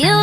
You,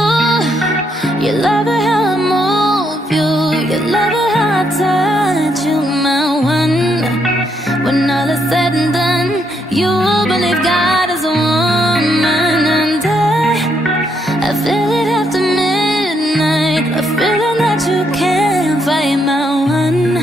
you love it how I move you. You love it how I touch you, my one. When all is said and done, you believe God is a woman, and I, I feel it after midnight. A feeling that you can't fight, my one.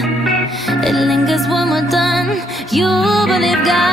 It lingers when we're done. You believe God.